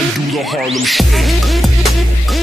And do the Harlem Shake.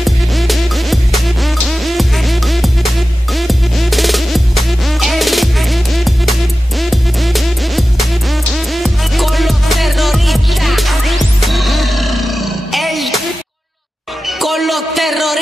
Los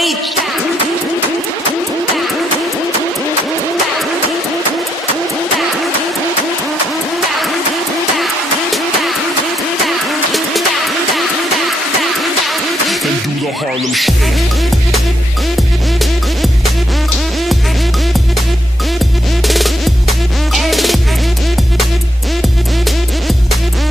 and do the Harlem Shake.